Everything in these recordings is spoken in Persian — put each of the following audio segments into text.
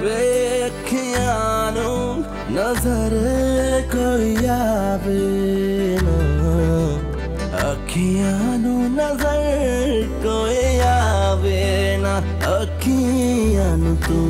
बेखियानू नजर कोई आवे ना अखियानू नजर कोई आवे ना अखियानू तू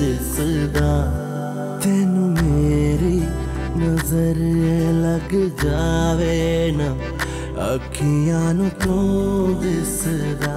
दिसदा तेनू मेरी नजर लग जावे ना ਅੱਖੀਆਂ ਨੂੰ ਤੂੰ ਦਿਸਦਾ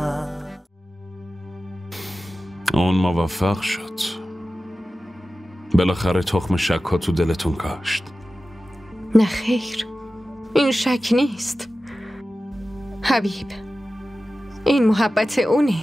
On m'avait farchat. بالاخره تخم شک ها تو دلتون کاشت. نه خیر. این شک نیست. حبیب این محبت اونه.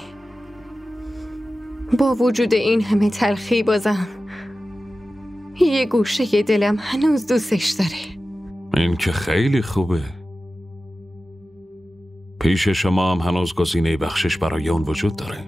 با وجود این همه تلخی بازم یه گوشه دلم هنوز دوستش داره. این که خیلی خوبه. پیش شما هم هنوز گزینه بخشش برای اون وجود داره.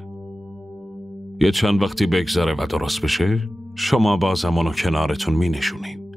یه چند وقتی بگذره و درست بشه شما بازم اونو کنارتون می نشونین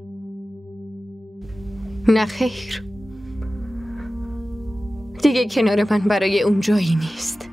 نه خیر. دیگه کنار من برای اون جایی نیست.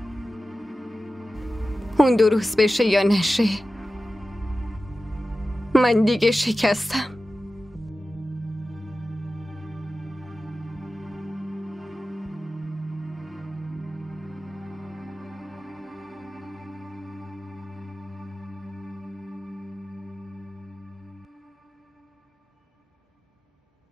اون درست بشه یا نشه من دیگه شکستم.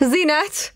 زینت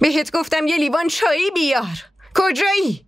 بهت گفتم یه لیوان چایی بیار کجایی؟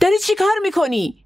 داری چی کار می‌کنی؟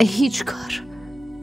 هیچ کار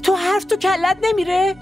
تو حرف تو کلت نمیره؟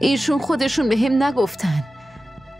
ایشون خودشون به هم نگفتن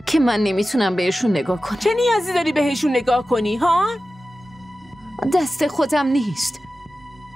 که من نمی‌تونم بهشون نگاه کنم چه نیازی داری بهشون نگاه کنی ها؟ دست خودم نیست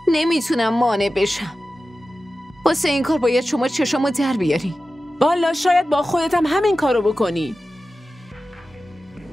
نمی‌تونم مانع بشم واسه این کار باید شما چشامو در بیاری. والا شاید با خودت هم همین کارو بکنی.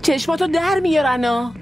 چشماتو در میارن ها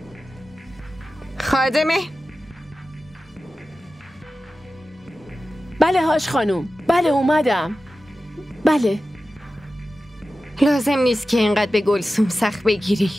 خادمه. بله هاش خانوم. بله اومدم. بله. لازم نیست که اینقدر به گلسوم سخت بگیری.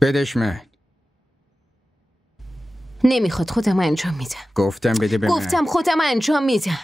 بدش من نمی‌خواد خودم انجام میدم. گفتم بده به من. گفتم خودم انجام میدم.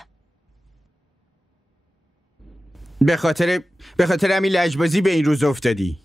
به خاطر به خاطر همین لجبازی به این روز افتادی.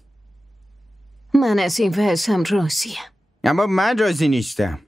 من از این وضعم راضیم. اما من راضی نیستم.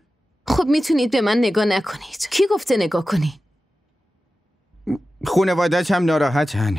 خب می‌تونید به من نگاه نکنید. کی گفته نگاه کنید خونوادت هم ناراحتن.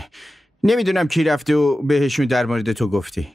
نمی‌دونم کی رفته و بهشون در مورد تو گفتی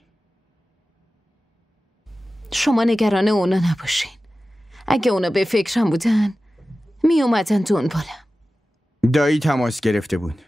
شما نگران اونا نباشین. اگه اونا به فکرم بودن می اومدن دنبالم دایی تماس گرفته بود.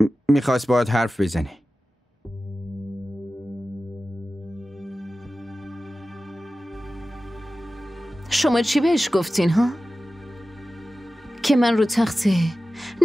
م- می‌خواست باید حرف بزنه. شما چی بهش گفتین ها؟ که من رو تخت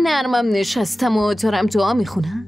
نرمم نشستم و دارم دعا می‌خونم.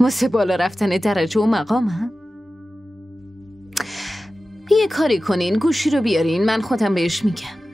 واسه بالا رفتن درجه و مقامم. یه کاری کنین گوشی رو بیارین. من خودم بهش میگم.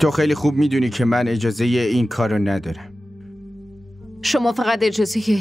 تو خیلی خوب می‌دونی که من اجازه این کارو ندارم. شما فقط اجازه که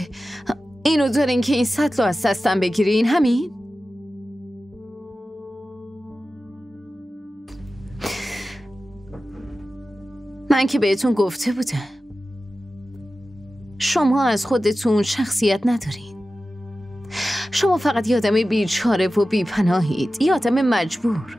اینو دارین که این سطل رو از دستم بگیرین. همین؟ من که بهتون گفته بودم. شما از خودتون شخصیت ندارین. شما فقط یادم بیچاره و بیپناهید. یادم مجبور.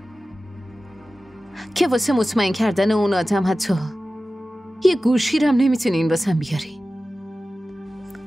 که واسه مطمئن کردن اون آدم حتی یه گوشی رم نمی‌تونین واسم بیارین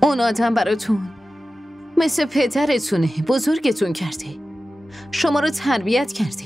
اون آدم براتون مثل پدرتونه بزرگتون کرده. شما رو تربیت کرده.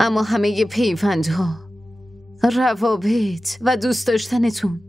اما همه پیوندها روابط و دوست داشتنتون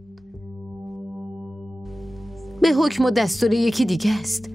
به حکم و دستور یکی دیگه است.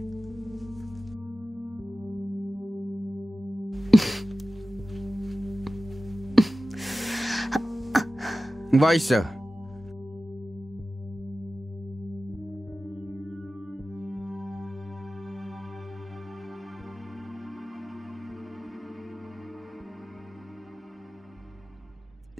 وایسا.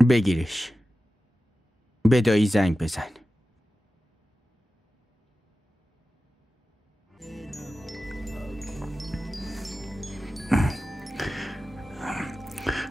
بگیرش. به دایی زنگ بزن.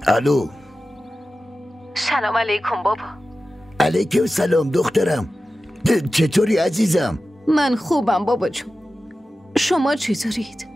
الو. سلام علیکم بابا. علیکم سلام دخترم. چطوری عزیزم؟ من خوبم بابا جون. شما چطورید؟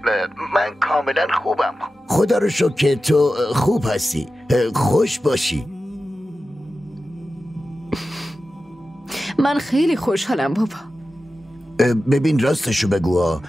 من کاملا خوبم. خدا رو شکر که تو خوب هستی. خوش باشی. من خیلی خوشحالم بابا. ببین راستشو بگو ها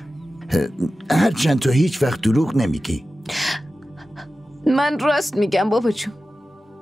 هرچند تو هیچ وقت دروغ نمیگی. من راست میگم بابا جون.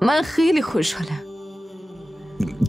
من خیلی خوشحالم.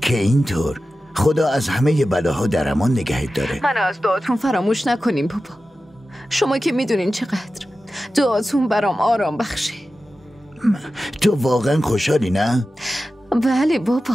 که اینطور خدا از همه بلاها در امان نگهت داره. من از دعاتون فراموش نکنیم بابا. شما که می‌دونین چقدر دعاتون برام آرام بخشه. تو واقعا خوشحالی نه؟ بله بابا.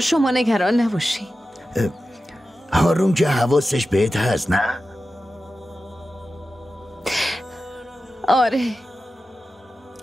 شما نگران نباشین. هارون که حواسش بهت هست نه؟ آره.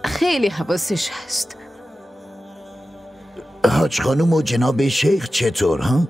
خیلی حواسش هست. حاج خانوم و جناب شیخ چطور ها؟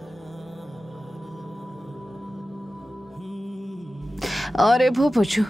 آره بابا جون.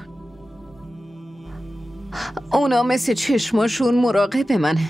اونا مثل چشماشون مراقب منه.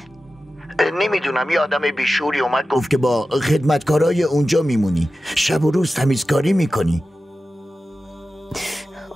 نمی‌دونم یه آدم بیشوری اومد گفت که با خدمتکارای اونجا میمونی. شب و روز تمیزکاری می‌کنی.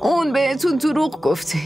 اون بهتون دروغ گفته.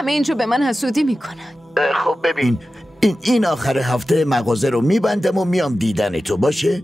همه اینجا به من حسودی می‌کنن. خب ببین این, این آخر هفته مغازه رو میبندم و میام دیدن تو باشه؟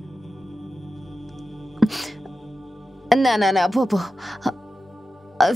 نه نه نه بابا.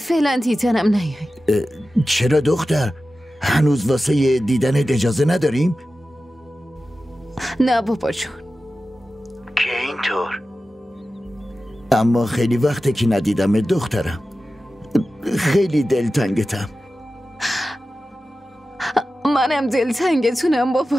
فعلا دیدنم نیای چرا دختر؟ هنوز واسه دیدن اجازه نداریم؟ نه بابا جون. که اینطور. اما خیلی وقته که ندیدم دخترم. خیلی دلتنگتم. منم دلتنگتونم بابا.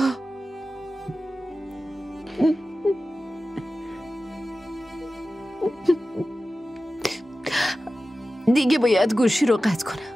دیگه باید گوشی رو قطع کنم.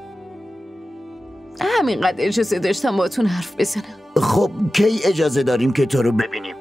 همینقدر اجازه داشتم باتون حرف بزنم. خب کی اجازه داریم که تو رو ببینیم؟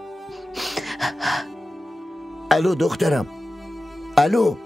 الو دخترم. الو.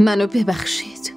منو ببخشید.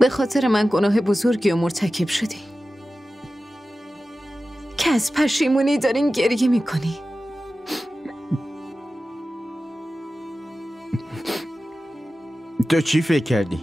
به خاطر من گناه بزرگی و مرتکب شدی. از پشیمونی دارین گریه می‌کنی تو چی فکر کردی؟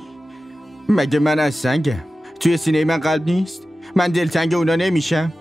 مگه من از سنگم توی سینه من قلب نیست؟ من دلتنگ اونا نمیشم؟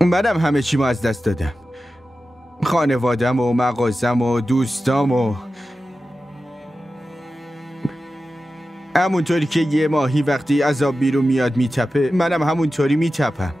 منم همه چیمو از دست دادم خانوادم و مغازم و دوستام و همونطوری که یه ماهی وقتی از آب بیرون میاد میتپه منم همونطوری میتپم.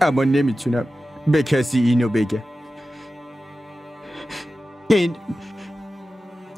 اما نمی‌تونم به کسی اینو بگم این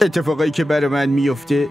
اتفاقایی که برای من میفته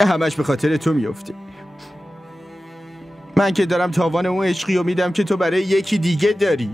همش به خاطر تو میفته من که دارم تاوان اون عشقی رو میدم که تو برای یکی دیگه داری.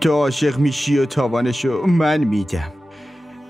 تو عاشق میشی و تاوانشو من میدم.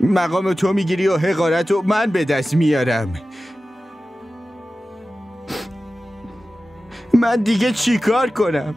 مقام تو می‌گیری و حقارت رو من به دست میارم. من دیگه چیکار کنم؟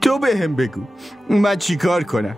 تو به هم بگو. من چیکار کنم؟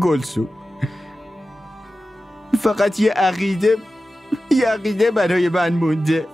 گلسو. فقط یه عقیده یه عقیده برای من مونده.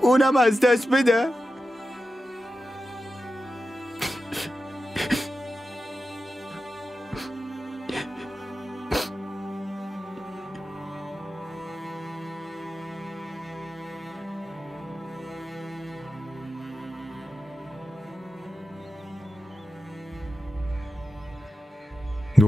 اونم از دست بدم.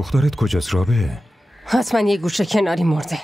دخترت کجاست رابه؟ حتما یه گوشه کناری مرده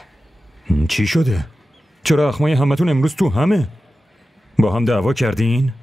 چی شده؟ چرا اخمای همتون امروز تو همه؟ با هم دعوا کردین؟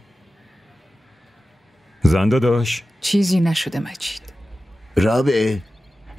زنده داشت؟ چیزی نشده مجید رابه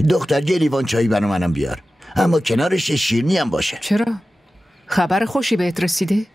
دختر یه لیوان چایی برا منم بیار اما کنارش یه شیرنی هم باشه چرا؟ خبر خوشی بهت رسیده؟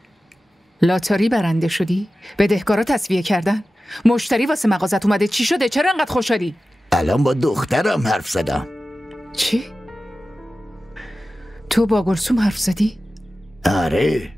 لاتاری برنده شدی؟ بدهکارا تصویه کردن؟ مشتری واسه مغازت اومده چی شده؟ چرا انقدر خوشحالی؟ الان با دخترم حرف زدم. چی؟ تو با گلسوم حرف زدی؟ آره.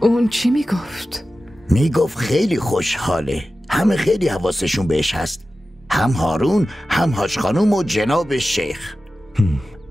اون چی می‌گفت؟ می‌گفت خیلی خوشحاله. همه خیلی حواسشون بهش هست. هم هارون هم حاج خانوم و جناب شیخ.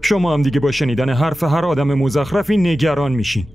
شما هم دیگه با شنیدن حرف هر آدم مزخرفی نگران میشین.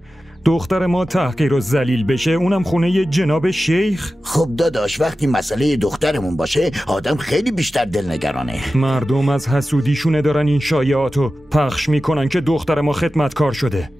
دختر ما تحقیر و زلیل بشه اونم خونه جناب شیخ؟ خب داداش وقتی مسئله دخترمون باشه آدم خیلی بیشتر دلنگرانه. مردم از حسودیشونه دارن این شایعاتو پخش می‌کنن که دختر ما خدمتکار شده.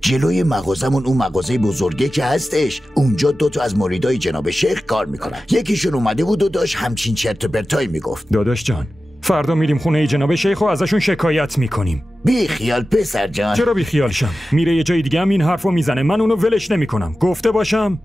جلوی مغازمون اون مغازه بزرگه که هستش. اونجا دوتا از مریدای جناب شیخ کار می‌کنن. یکیشون اومده بود و داشت همچین چرت و پرتایی می‌گفت. داداش جان فردا میریم خونه جناب شیخ و ازشون شکایت می‌کنیم. بی خیال پسر جان. چرا بی خیال شم؟ میره یه جای دیگه هم این حرفو می‌زنه. من اونو ولش نمی‌کنم. گفته باشم.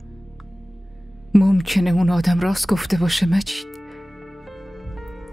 ممکنه اون آدم راست گفته باشه مجید.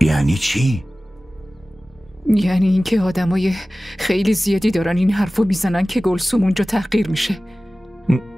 یعنی چی؟ یعنی اینکه آدمای خیلی زیادی دارن این حرفو می‌زنن که گلسوم اونجا تحقیر میشه.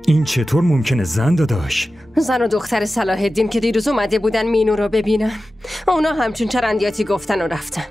این چطور ممکنه زن داداش زن و دختر صلاح الدین که دیروز اومده بودن مینو رو ببینن. اونا همچون چرندیاتی گفتن و رفتن.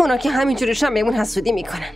اونا که همینجورش هم بهمون حسودی می‌کنن.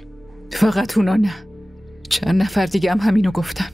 فقط اونا نه. چند نفر دیگه هم همینو گفتن.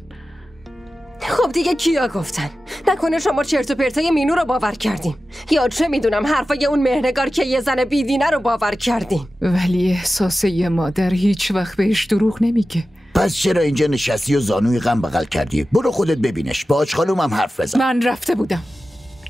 خب دیگه کیا گفتن؟ نکنه شما چرت و پرتای مینو رو باور کردیم. یا چه می‌دونم حرفای اون مهرنگار که یه زن بیدینه رو باور کردیم. ولی احساس یه مادر هیچ وقت بهش دروغ نمیگه. پس چرا اینجا نشستی و زانوی غم بغل کردی؟ برو خودت ببینش. با خانوم هم حرف بزن. من رفته بودم.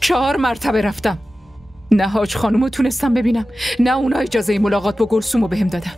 چهار مرتبه رفتم. نه حاج خانومو تونستم ببینم. نه اونا اجازه ملاقات با گلسومو بهم دادن.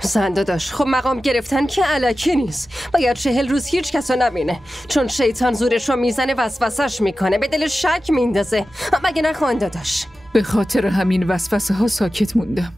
زنده داشت خب مقام گرفتن که علکی نیست. باید چهل روز هیچ کسو نبینه. چون شیطان زورش رو می‌زنه وسوسش می‌کنه. به دل شک میندازه. مگه نخوانده داشت به خاطر همین وسوسه ها ساکت موندم.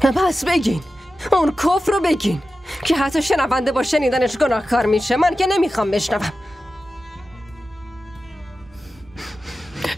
پس بگین. اون کفر رو بگین. که حتی شنونده با شنیدنش گناهکار میشه. من که نمی‌خوام بشنوم.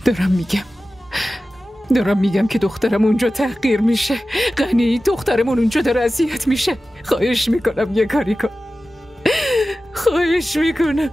دارم میگم. دارم میگم که دخترم اونجا تحقیر میشه. غنی دخترمون اونجا داره اذیت میشه. خواهش می‌کنم یه کاری کن. خواهش می‌کنم.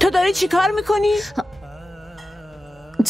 تو داری چی کار می‌کنی؟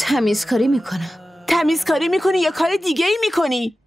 تمیزکاری می‌کنم. تمیزکاری می‌کنی یا کار دیگه ای می‌کنی؟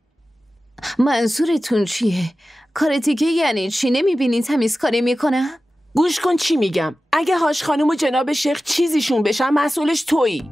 منظورتون چیه؟ کار دیگه یعنی چی؟ نمی‌بینی تمیزکاری می‌کنم؟ گوش کن چی میگم. اگه هاش خانم و جناب شیخ چیزیشون بشن مسئولش تویی.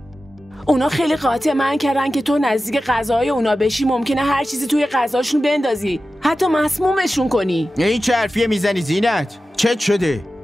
اونا خیلی قاطع من کردن که تو نزدیک غذاهای اونا بشی ممکنه هر چیزی توی غذاشون بندازی. حتی مسمومشون کنی. این چه حرفیه می‌زنی زینت؟ چت شده؟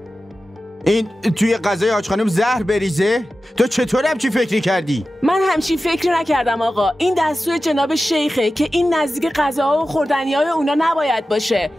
این توی غذای حاج خانم زهر بریزه؟ تو چطور همچی فکری کردی؟ من همچین فکری نکردم آقا. این دستور جناب شیخه که این نزدیک غذاها و خوردنی های اونا نباید باشه.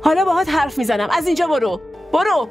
حالا باهات حرف می‌زنم. از اینجا برو. برو.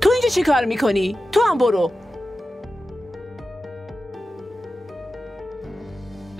تو اینجا چی کار می‌کنی؟ تو هم برو.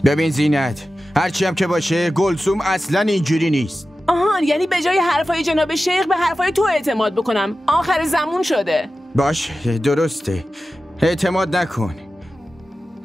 ببین زینت هرچی هم که باشه گلسوم اصلا اینجوری نیست. آهان یعنی به جای حرفای جناب شیخ به حرفای تو اعتماد بکنم. آخر زمون شده. باش درسته. اعتماد نکن.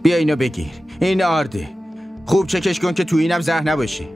بیا اینو بگیر. این آرده. خوب چکش کن که تو اینم زهر نباشه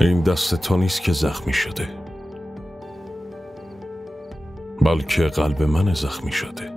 این دست تو نیست که زخمی شده. بلکه قلب من زخمی شده.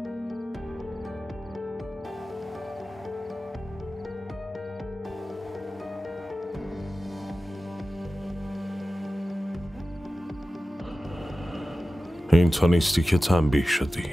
این تو نیستی که تنبیه شدی.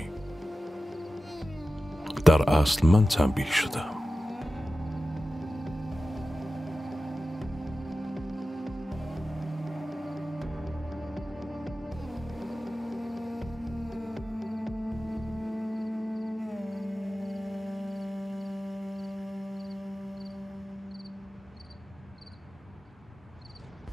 در اصل من تنبیه شدم.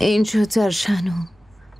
اینجا در شنو؟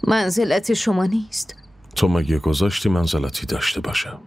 منزلت شما نیست. تو مگه گذاشتی منزلتی داشته باشم؟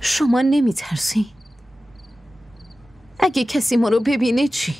شما نمی ترسی اگه کسی ما رو ببینه چی؟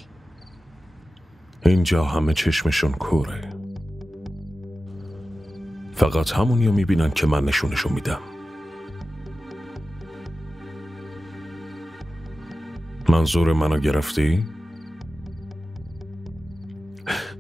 اینجا همه چشمشون کوره. فقط همونیا می‌بینن که من نشونشون میدم. منظور منو گرفتی؟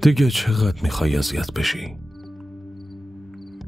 دیگه چقدر می‌خوای اذیت بشی؟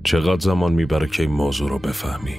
چقدر زمان می‌بره که این موضوع رو بفهمی؟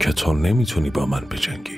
که تو نمی‌تونی با من بجنگی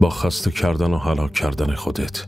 با خسته کردن و هلاک کردن خودت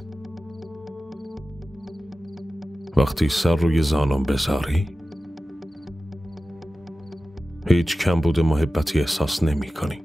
وقتی سر روی زانم بذاری هیچ کم بوده محبتی احساس نمی کنی.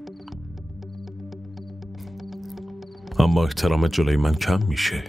اما احترام جلوی من کم میشه.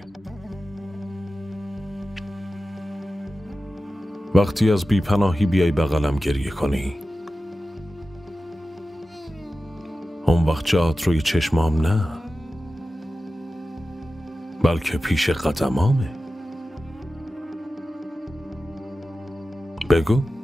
وقتی از بیپناهی بیای بغلم گریه کنی. اون وقت جات روی چشمام نه. بلکه پیش قدمامه. بگو.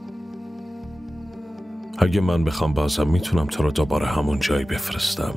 اگه من بخوام بازم می‌تونم تو رو دوباره همون جایی بفرستم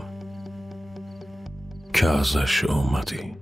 که ازش اومدی.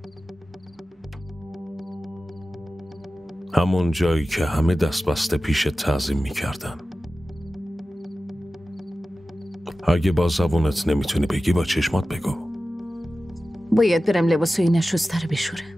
همون جایی که همه دست بسته پیش تعظیم می‌کردن. اگه با زبونت نمی‌تونی بگی با چشمات بگو. باید برم لباسای نشسته رو بشورم.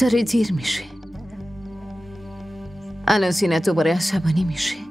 داره دیر میشه الان زینت دوباره عصبانی میشه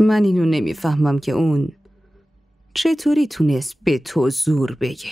من اینو نمی‌فهمم که اون چطوری تونست به تو زور بگه.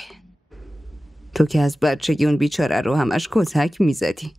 تو که از بچگی اون بیچاره رو همش کتک می‌زدی.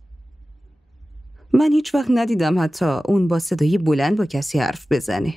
من هیچ وقت ندیدم حتی اون با صدای بلند با کسی حرف بزنه.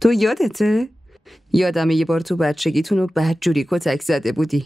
تو یادته؟ یادمه یه بار تو بچگیتون رو بد جوری کتک زده بودی.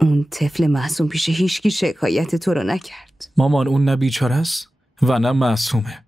اون طفل معصوم پیش هیچکی شکایت تو رو نکرد. مامان اون نه بیچاره است و نه معصومه.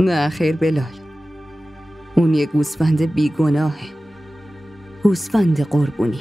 نه خیر بلال. اون یه گوسفند بیگناهه گوسفند قربونی.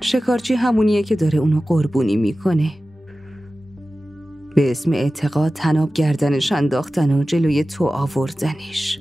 شکارچی همونیه که داره اونو قربونی می‌کنه. به اسم اعتقاد تناب گردنش انداختن و جلوی تو آوردنش.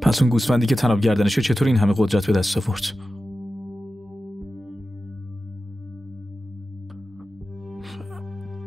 پس اون گوسفندی که تناب گردنشه چطور این همه قدرت به دست آورد؟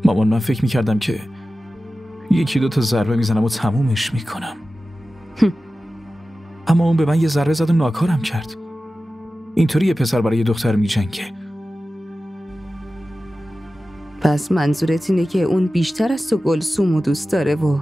مامان من فکر می‌کردم که یکی دو تا ضربه می‌زنم و تمومش می‌کنم. اما اون به من یه ضربه زد و ناکارم کرد. اینطوری یه پسر برای یه دختر میجنگه. پس منظورت اینه که اون بیشتر از تو گلسوم و دوست داره و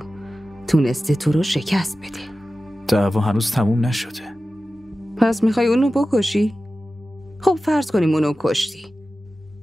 تونسته تو رو شکست بده. دعوا هنوز تموم نشده. پس می‌خوای اونو بکشی؟ خب فرض کنیم اونو کشتی.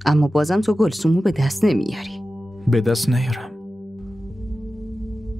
اما بازم تو گلسومو به دست نمیاری. به دست نیارم.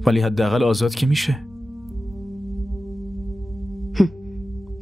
ولی حداقل آزاد که میشه.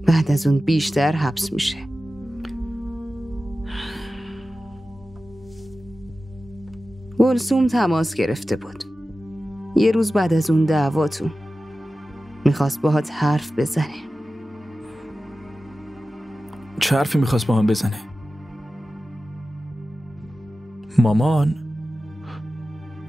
بعد از اون بیشتر حبس میشه. گلسوم تماس گرفته بود. یه روز بعد از اون دعواتون می‌خواست باهات حرف بزنه. چه حرفی می‌خواست با من بزنه؟ مامان؟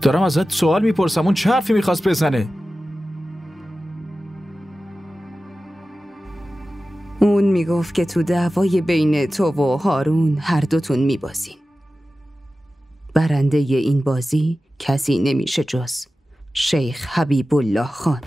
دارم ازت سوال می‌پرسم. اون چه حرفی می‌خواست بزنه؟ اون می‌گفت که تو دعوای بین تو و هارون هر دوتون میبازین. برنده این بازی کسی نمیشه جز شیخ حبیب الله خان.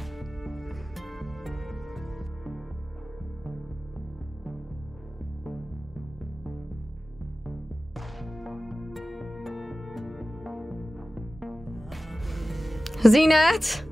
زینت؟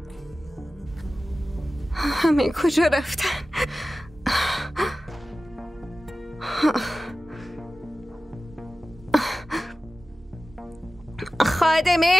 همه کجا رفتن؟ خادمه؟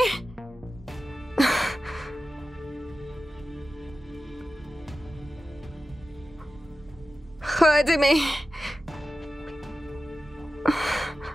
خادمه.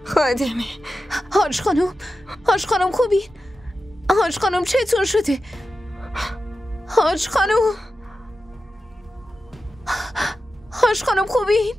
خادمه. حاج خانم حاج خانم خوبین حاج خانم چطور شده؟ حاج خانم حاج خانم خوبین؟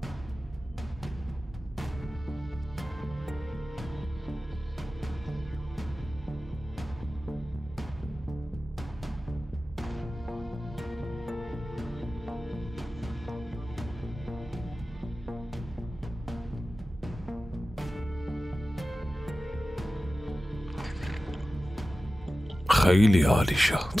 خیلی عالی شد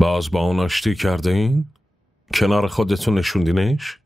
باز با اون آشتی کرده این؟ کنار خودتون نشوندینش؟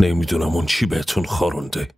نمی‌دونم اون چی بهتون خورونده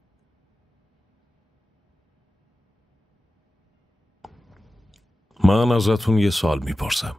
من ازتون یه سال می‌پرسم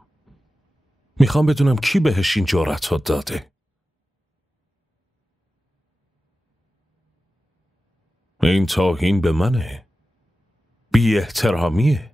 می‌خوام بدونم کی بهش این جارت داده این توهین به منه. بی احترامیه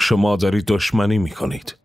شما دارید دشمنی می‌کنید.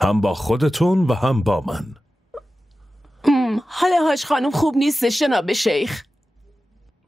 هم با خودتون و هم با من. حال هاش خانم خوب نیست جناب شیخ.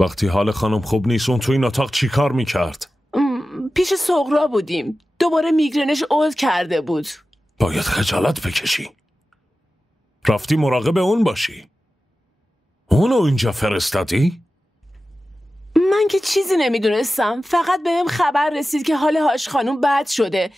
وقتی حال خانم خوب نیست اون تو این اتاق چی کار می‌کرد؟ پیش سغرا بودیم. دوباره میگرنش عود کرده بود. باید خجالت بکشی. رفتی مراقب اون باشی. اونو اینجا فرستادی؟ من که چیزی نمی‌دونستم. فقط بهم خبر رسید که حال هاش خانم بد شده.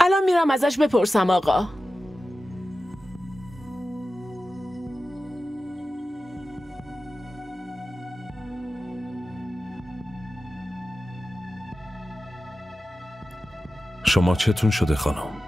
الان میرم ازش بپرسم آقا. شما چتون شده خانم؟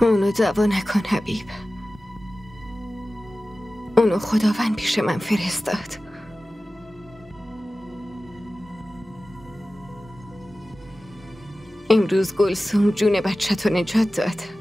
اونو دعوا نکن حبیب. اونو خداوند پیش من فرستاد. امروز گلسوم جون بچه تو نجات داد.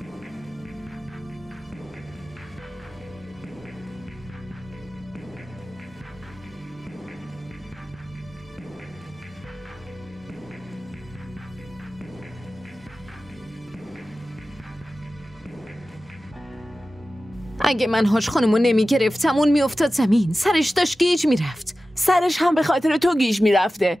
اگه من هاش خانمو نمی گرفتم اون میافتاد زمین. سرش داشت گیج می‌رفت. سرش هم به خاطر تو گیج می‌رفته.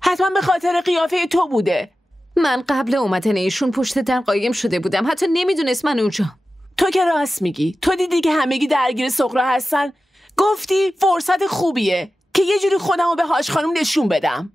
حتما به خاطر قیافه تو بوده. من قبل اومدن ایشون پشت در قایم شده بودم. حتی نمی‌دونست من اونجا. تو که راست میگی. تو دیدی که همگی درگیر سقرا هستن؟ گفتی فرصت خوبیه که یه جوری خودمو به هاش خانم نشون بدم.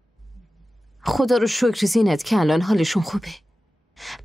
خدا رو شکر زینت که الان حالشون خوبه.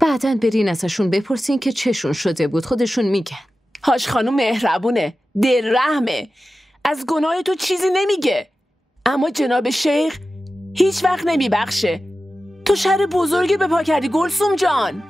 بعدا برین ازشون بپرسین که چشون شده بود. خودشون میگن. هاش خانم مهربونه. دل رحمه از گناه تو چیزی نمیگه. اما جناب شیخ هیچ وقت نمیبخشه. تو شر بزرگی به پا کردی گلسوم جان.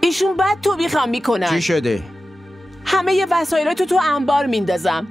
ایشون بد تو بیخم می‌کنن. چی شده؟ همه یه وسایلاتو تو انبار میندازم.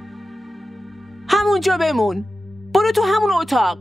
همونجا بمون. برو تو همون اتاق.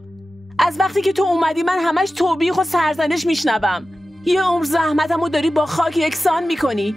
از وقتی که تو اومدی من همش توبیخ و سرزنش میشنوم. یه عمر زحمتمو داری با خاک یکسان می‌کنی.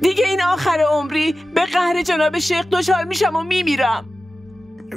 دیگه این آخر عمری به قهر جناب شیخ دچار میشم و میمیرم.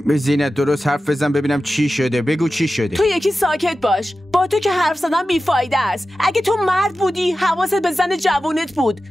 زینت درست حرف بزن ببینم چی شده. بگو چی شده. تو یکی ساکت باش. با تو که حرف زدن بیفایده است. اگه تو مرد بودی حواست به زن جوونت بود.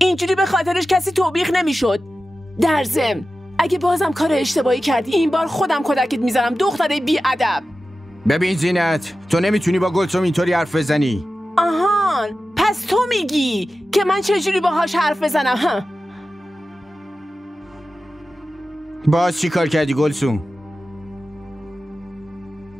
اینجوری به خاطرش کسی توبیخ نمی‌شد. در ضمن اگه بازم کار اشتباهی کردی این بار خودم کدکت می‌زنم دختره بی ادب ببین زینت تو نمی‌تونی با گلسوم اینطوری حرف بزنی. پس تو میگی که من چجوری باهاش حرف بزنم؟ ها. باز چی کار کردی گلسوم؟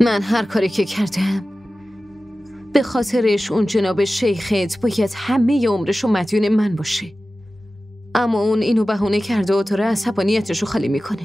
من هر کاری که کردم به خاطرش اون جناب شیخت باید همه عمرشو مدیون من باشه. اما اون اینو بهونه کرده و طور عصبانیتشو خالی می‌کنه.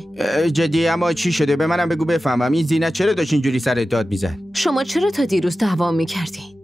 جدی اما چی شده؟ به منم بگو بفهمم. این زینت چرا داشت اینجوری سر داد می‌زد؟ شما چرا تا دیروز دعوا می‌کردین؟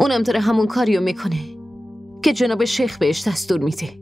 اونم داره همون کاریو می‌کنه که جناب شیخ بهش دستور میده.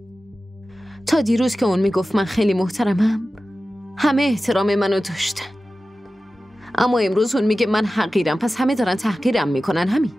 تا دیروز که اون می‌گفت من خیلی محترمم همه احترام منو داشتن. اما امروز اون میگه من حقیرم پس همه دارن تحقیرم می‌کنن همین.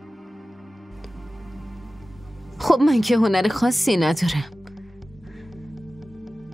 خب من که هنر خاصی ندارم.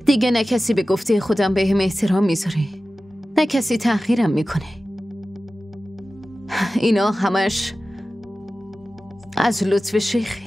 دیگه نه کسی به گفته خودم به هم احترام می‌ذاره نه کسی تحقیرم می‌کنه. اینا همش از لطف شیخه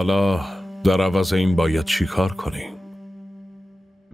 حالا در عوض این باید چی کار کنیم؟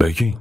بگین.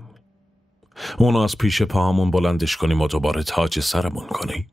اونو از پیش پاهمون بلندش کنیم و دوباره تاج سرمون کنیم.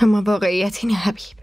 اما واقعیت اینه حبیب.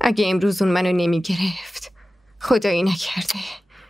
اگه امروز اون منو نمی گرفت خدایی نکرده.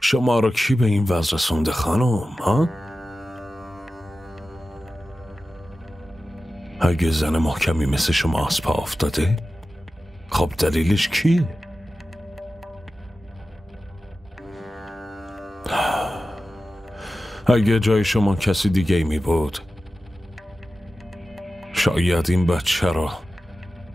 شما رو کی به این وضع رسونده خانم ها؟ اگه زن محکمی مثل شما از پا افتاده؟ خب دلیلش کیه؟ اگه جای شما کسی دیگه می بود شاید این بچه را.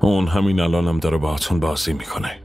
اون همین الانم داره باهاتون بازی می‌کنه.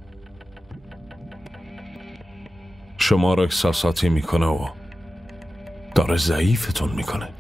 شما را احساساتی می‌کنه و داره ضعیفتون می‌کنه.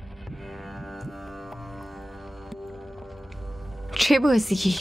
چه بازی؟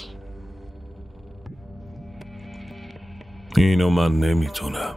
اینو من نمی‌تونم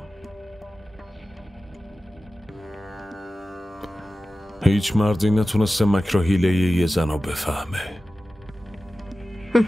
هیچ مردی نتونسته مکر و حیله یه زن رو بفهمه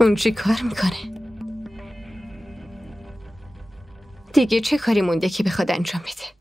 اون چی کار می‌کنه؟ دیگه چه کاری مونده که بخواد انجام بده؟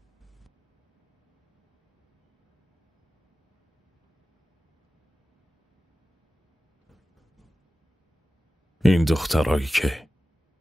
این دخترایی که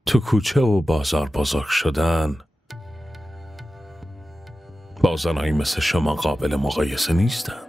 تو کوچه و بازار بزرگ شدن با زنایی مثل شما قابل مقایسه نیستن.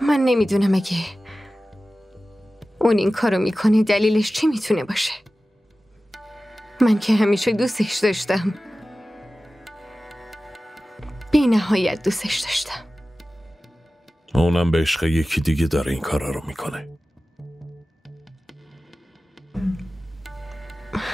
من نمی‌دونم اگه اون این کارو می‌کنه دلیلش چی می‌تونه باشه. من که همیشه دوستش داشتم. بی نهایت دوستش داشتم. اونم به عشق یکی دیگه داره این کارا رو می‌کنه.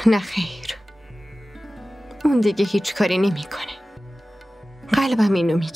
نه خیر. اون دیگه هیچ کاری نمی‌کنه. قلبم اینو میگه.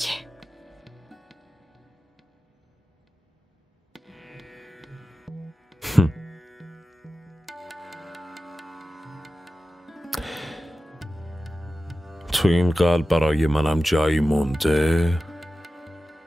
تو این قلب برای منم جایی مونده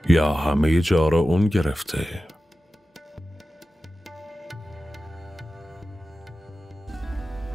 یا همه جا رو اون گرفته؟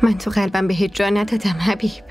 من تو قلبم بهت جا ندادم حبیب.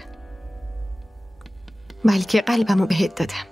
بلکه قلبمو بهت دادم.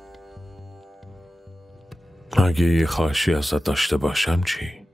اگه یه خواهشی ازت داشته باشم چی؟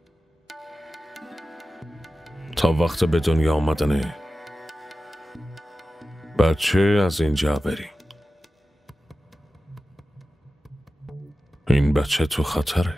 تا وقت به دنیا آمدن بچه از اینجا بری این بچه تو خطره.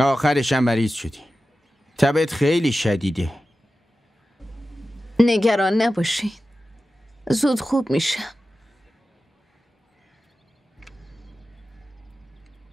آخرش هم مریض شدی؟ تبت خیلی شدیده. نگران نباشین. زود خوب میشم.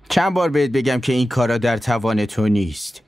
چند بار بهت بگم که این کارا در توان تو نیست.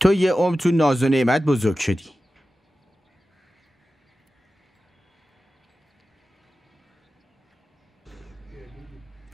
تو یه عمر تو ناز و نعمت بزرگ شدی.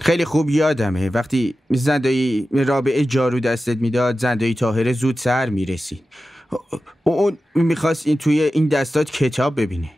خیلی خوب یادمه. وقتی زندایی رابعه جارو دستت می‌داد زندایی تاهره زود سر می‌رسید اون می‌خواست این توی این دستات کتاب ببینه.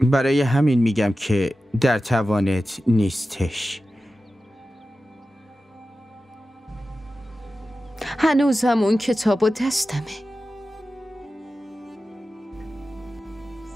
برای همین میگم که در توانت نیستش. هنوزم اون کتاب و دستمه.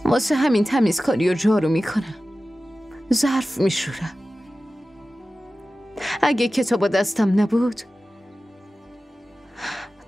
واسه همین تمیزکاری و جارو می‌کنم. ظرف میشورم. اگه کتاب دستم نبود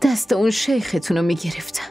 دست اون شیختون رو می‌گرفتم.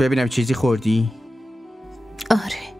ببینم چیزی خوردی؟ آره.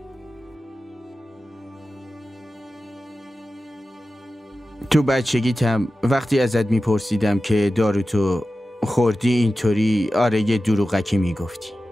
تو بچگیتم وقتی ازت میپرسیدم که دارو تو خوردی اینطوری آره یه دروغکی می‌گفتی.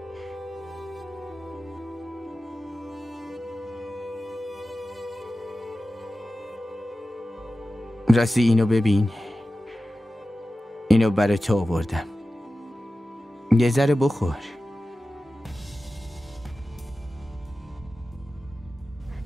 راستی اینو ببین. اینو برای تو آوردم. یه ذره بخور.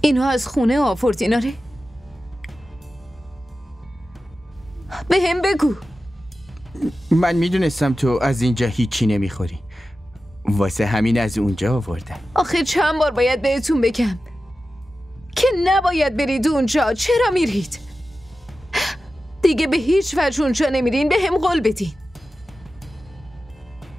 اینو از خونه آوردین آره؟ به هم بگو. من می‌دونستم تو از اینجا هیچی نمی‌خوری. واسه همین از اونجا آوردم. آخه چند بار باید بهتون بگم. که نباید برید اونجا. چرا میرید؟ دیگه به هیچ وجه اونجا نمیرین. به هم قول بدین.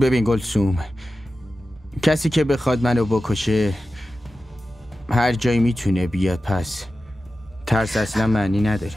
ببین گلسوم کسی که بخواد منو بکشه هر جایی می‌تونه بیاد. پس ترس اصلا معنی نداره.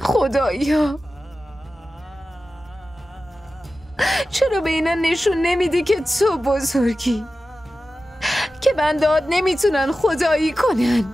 خدایا. چرا به اینا نشون نمیدی که تو بزرگی؟ که بنداد نمی‌تونن خدایی کنن.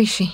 بشین.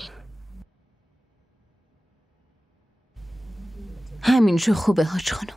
همینجا خوبه حاج خانم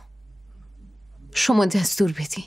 شما دستور بدین.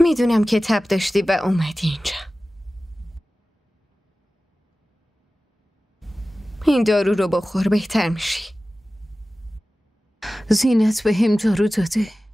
می‌دونم که تب داشتی و اومدی اینجا. این دارو رو بخور بهتر میشی. زینت به هم دارو داده.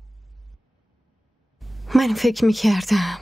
من فکر می‌کردم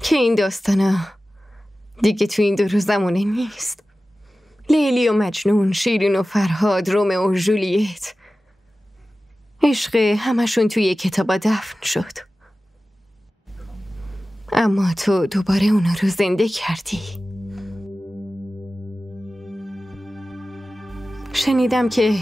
که این داستانا دیگه تو این دو زمونه نیست. لیلی و مجنون شیرین و فرهاد رومئو و جولیت عشق همشون توی کتابا دفن شد. اما تو دوباره اونا رو زنده کردی. شنیدم که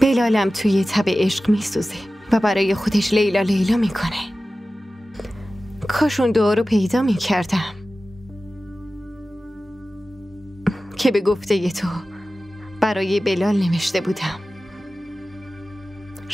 بلالم توی تب عشق میسوزه. و برای خودش لیلا لیلا می‌کنه. کاش اون دعا رو پیدا می‌کردم. که به گفته تو برای بلال نوشته بودم.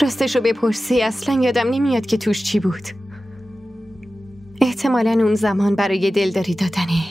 راستشو بپرسی اصلا یادم نمیاد که توش چی بود. احتمالا اون زمان برای دلداری دادنه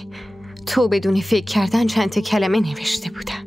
تو بدون فکر کردن چند کلمه نوشته بودم.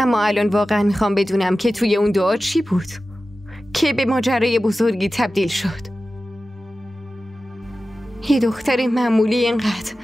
اما الان واقعا می‌خوام بدونم که توی اون دعا چی بود. که به ماجرای بزرگی تبدیل شد. یه دختر معمولی اینقدر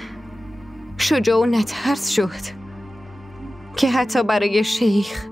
شجاع و نترس شد که حتی برای شیخ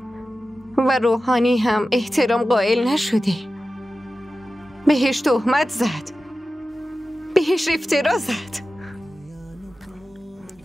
و روحانی هم احترام قائل نشده. بهش تهمت زد. بهش افترا زد.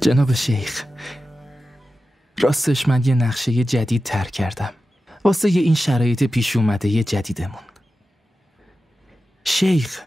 جناب شیخ راستش من یه نقشه جدید تر کردم. واسه یه این شرایط پیش اومده یه جدیدمون. شیخ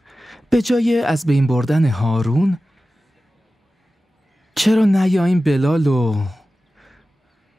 به جای از بین بردن هارون چرا نیاییم بلال و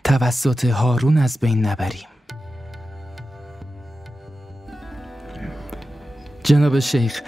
توسط هارون از بین نبریم؟ جناب شیخ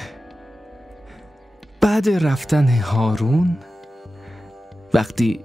بعد رفتن هارون وقتی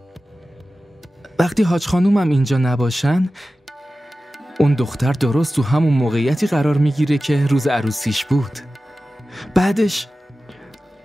وقتی حاج خانومم اینجا نباشن اون دختر درست تو همون موقعیتی قرار می‌گیره که روز عروسیش بود. بعدش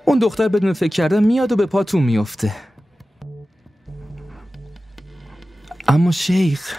اون دختر بدون فکر کردن میاد و به پاتون میفته اما شیخ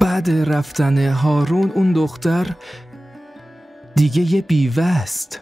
بعد رفتن هارون اون دختر دیگه یه بیوه است.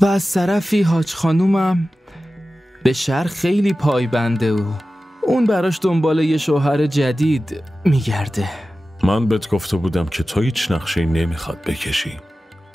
و از طرفی حاج خانومم به شهر خیلی پایبنده و اون براش دنبال یه شوهر جدید میگرده. من بهت گفته بودم که تو هیچ نقشه نمی‌خواد بکشی.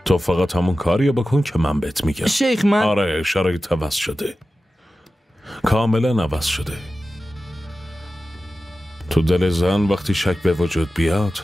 تو فقط همون کاری بکن که من بهت میگم. شیخ من آره شرایط عوض شده. کاملا عوض شده. تو دل زن وقتی شک به وجود بیاد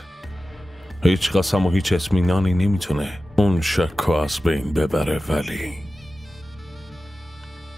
هیچ قسم و هیچ اسمینانی نمی‌تونه اون شک رو از بین ببره ولی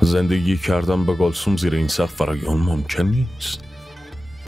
زندگی کردن به گلسوم زیر این سقف برای اون ممکن نیست.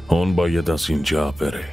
اون باید از اینجا بره.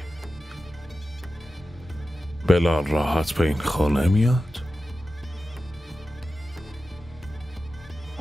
بلال راحت به این خونه میاد.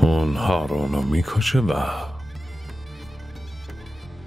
اون هارونو می‌کشه و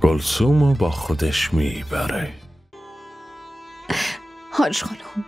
گلسومو با خودش می‌بره. حاج خانم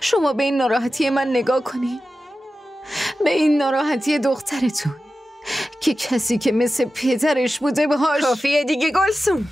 شما به این ناراحتی من نگاه کنین. به این ناراحتی دخترتون. که کسی که مثل پدرش بوده باهاش کافیه دیگه گلسوم.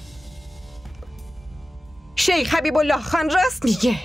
شیخ حبیب الله خان راست میگه.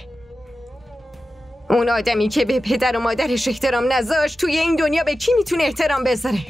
اون آدمی که به پدر و مادرش احترام نذاشت توی این دنیا به کی می‌تونه احترام بذاره؟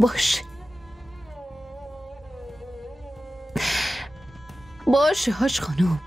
باش. باشه هاش خانم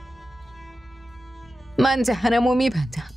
من دهنمو میبندم.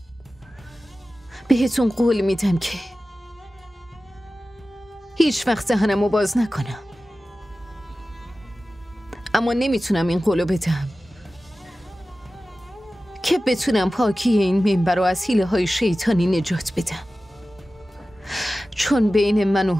بهتون قول میدم که هیچ وقت دهنمو باز نکنم. اما نمی‌تونم این قولو بدم. که بتونم پاکی این منبر رو از حیله های شیطانی نجات بدم. چون بین من و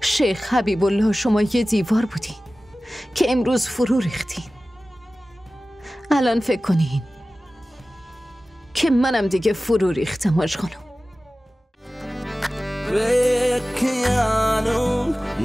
شیخ حبیب الله شما یه دیوار بودین که امروز فرو ریختین. الان فکر کنین که منم دیگه فرو ریختم هاش خانم.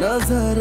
Nazar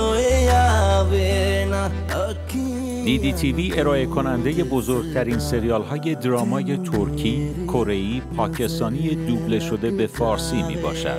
koyabe na DD TV ارائه کننده بزرگترین سریال های درامای ترکی، کره‌ای، پاکستانی دوبله شده به فارسی می باشد.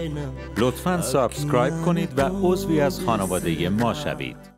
لطفاً subscribe کنید و عضوی از خانواده ما شوید.